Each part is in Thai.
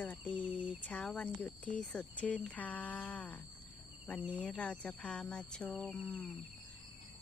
สวัสดีเช้าวันหยุดที่สดชื่นค่ะ วันนี้เราจะพามาชม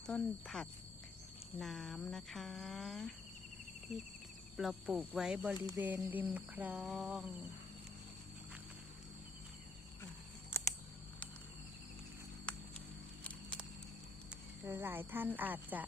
ต้นผักน้ำนะคะ ที่เราปลูกไว้บริเวณริมคลอง หลายท่านอาจจะ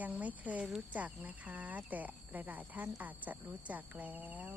ยังไม่เคยรู้จักนะคะ แต่หลาย ๆ ท่านอาจจะรู้จักแล้ว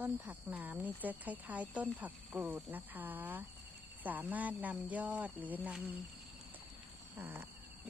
ต้นผักหนามนี่จะคล้าย ๆ ต้นผักกรูดนะคะ สามารถนำยอดหรือนำอ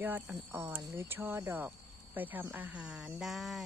ยอดอ่อนๆ หรือช่อดอกไปทำอาหารได้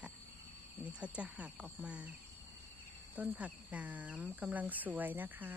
ค่ะนี่เขาจะหักออกมา ต้นผักหนามกำลังสวยนะคะ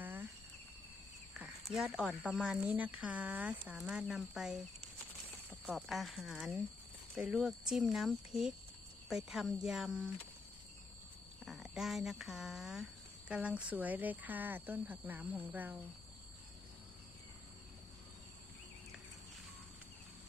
ค่ะยอดอ่อนประมาณนี้นะคะ สามารถนำไปประกอบอาหาร ไปลวกจิ้มน้ำพริก ไปทำยำ ได้นะคะกำลังสวยเลยค่ะ ต้นผักหนามของเรา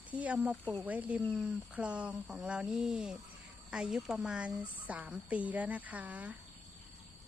ที่เอามาปลูกไว้ริมคลองของเรานี่อายุประมาณ 3 ปีแล้วนะคะ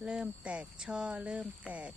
เริ่มแตกช่อ เริ่มแตก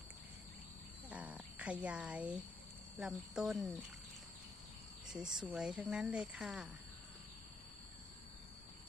ขยายลำต้น สวยๆ ทั้งนั้นเลยค่ะ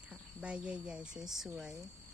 ค่ะ ใบใหญ่ ๆ สวยๆ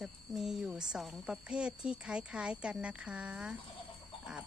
จะมีอยู่สองประเภทที่คล้ายๆกันนะคะ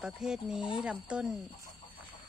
ประเภทนี้ลำต้น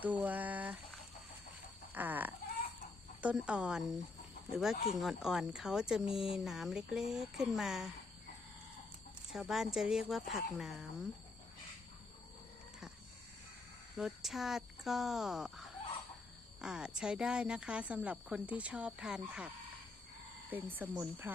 ตัวต้นอ่อน หรือว่ากิ่งอ่อนๆเขาจะมีหนามเล็กๆขึ้นมา ชาวบ้านจะเรียกว่าผักหนามค่ะรสชาติก็ใช้ได้นะคะสำหรับคนที่ชอบทานผักเป็นสมุนไพร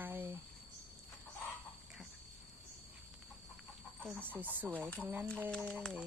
ค่ะ ต้นสวยๆทั้งนั้นเลย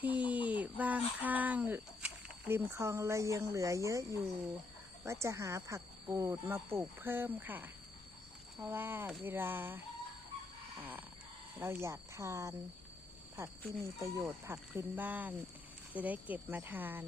ที่ว่างข้างริมคลองเรายังเหลือเยอะอยู่ ว่าจะหาผักกูดมาปลูกเพิ่มค่ะ เพราะว่าเวลาเราอยากทานผักที่มีประโยชน์ผักพื้นบ้าน จะได้เก็บมาทาน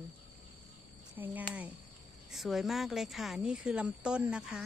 ง่ายๆสวยมากเลยค่ะ นี่คือลำต้นนะคะ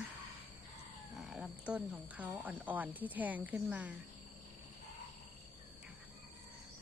ลำต้นของเขาอ่อนๆที่แทงขึ้นมา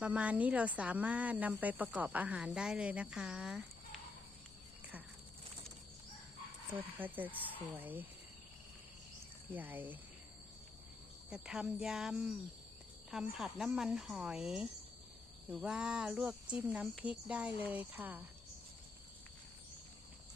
ประมาณนี้เราสามารถนำไปประกอบอาหารได้เลยนะคะค่ะ ต้นเขาจะสวยใหญ่ จะทำยำทำผัดน้ำมันหอย หรือว่าลวกจิ้มน้ำพริกได้เลยค่ะ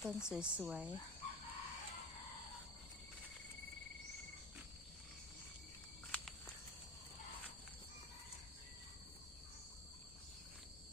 ต้นสวยๆ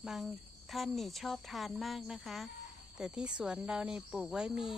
บางท่านนี่ชอบทานมากนะคะ แต่ที่สวนเรานี่ปลูกไว้มี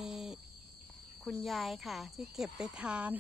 คุณยายค่ะ ที่เก็บไปทาน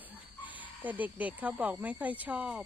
แต่เด็กๆเเขาบอกไม่ค่อยชอบ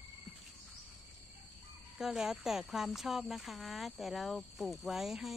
ก็แล้วแต่ความชอบนะคะ แต่เราปลูกไว้ให้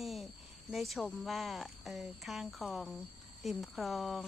ได้ชมว่าออข้างคลองริมคลอง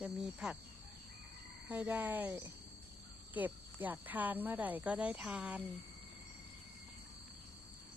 จะมีผักให้ได้เก็บอยากทานเมื่อไหร่ก็ได้ทาน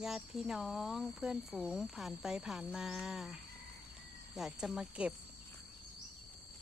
ญาติพี่น้องเพื่อนฝูงผ่านไปผ่านมา อยากจะมาเก็บ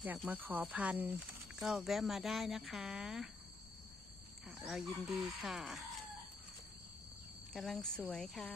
อยากมาขอพันก็แวะมาได้นะคะค่ะเรายินดีค่ะกำลังสวยค่ะ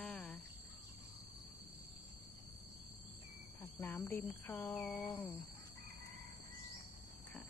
ผักน้ำริมคลองค่ะ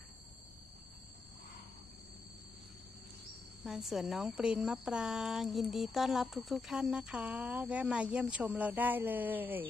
บ้านสวนน้องปรินมะปรางยินดีต้อนรับทุกๆทท่านนะคะ แวะมาเยี่ยมชมเราได้เลย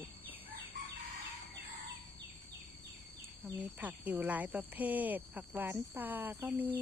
เรามีผักอยู่หลายประเภท ผักหวานปลาก็มี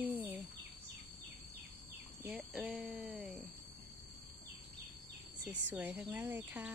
เยอะเลย สวยๆ ทั้งนั้นเลยค่ะ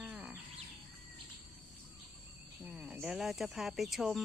ดี๋ยวเราจะพาไปชม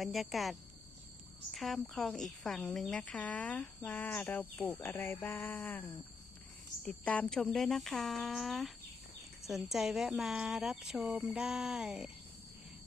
บรรยากาศข้ามคลองอีกฝั่งหนึ่งนะคะ ว่าเราปลูกอะไรบ้าง ติดตามชมด้วยนะคะ สนใจแวะมารับชมได้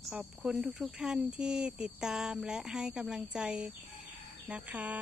ขอบคุณทุกๆทท่านที่ติดตามและให้กำลังใจนะคะ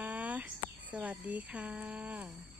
สวัสดีค่ะ